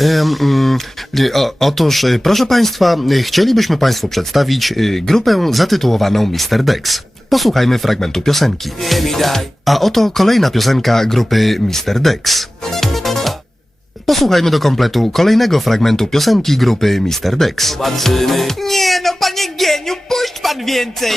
Mm, y, otóż, y, proszę Państwa, y, chcielibyśmy Państwu przedstawić grupę zatytułowaną Mr. Dex. Posłuchajmy fragmentu piosenki. A oto kolejna piosenka grupy Mr. Dex. Posłuchajmy do kompletu kolejnego fragmentu piosenki grupy Mr. Dex. Nie no, panie geniu, puść pan więcej!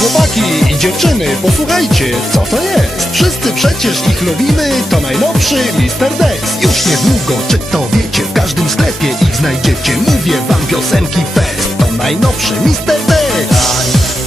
Chłopaki i dziewczyny, posłuchajcie, co to jest? Wszyscy przecież ich lubimy, to najnowszy Mr. Dex. Już niedługo, czy to wiecie, w każdym sklepie ich znajdziecie. Mówię wam piosenki fest, to najnowszy Mr. Dex.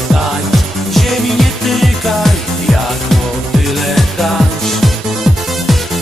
Tań, ziemi nie tykaj, jak motyle tańcz.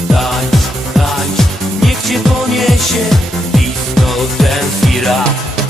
Tańcz, tańcz, niech cię poniesie, disco, dance i rap.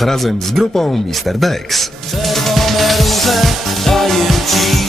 Razem z grupą Mr. Dex. Czerwone róże daję ci,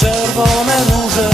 czerwone róże.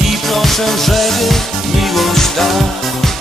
I proszę, żeby miłość ta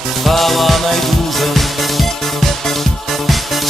trwała najdłużej.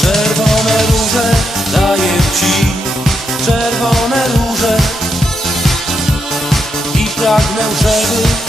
Czerwone róże daję ci, czerwone róże. I pragnę, żeby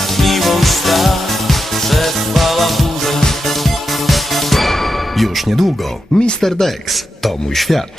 Już niedługo. Mr. Dex to mój świat.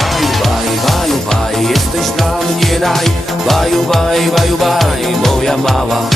Baju, baj, baju, baj, jesteś dla mnie naj. Baju, baj, baju, baj, moja mała.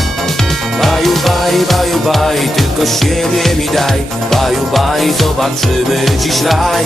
Baju, baj, baju, baj, tylko siebie mi daj. Baju, baj, zobaczymy dziś raj.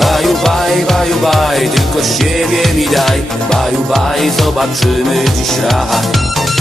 Baju, baj, baju, baj, tylko siebie mi daj. Baju, baj, zobaczymy dziś raj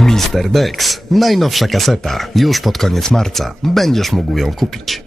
Mr. Dex. Najnowsza kaseta. Już pod koniec marca. Będziesz mógł ją kupić.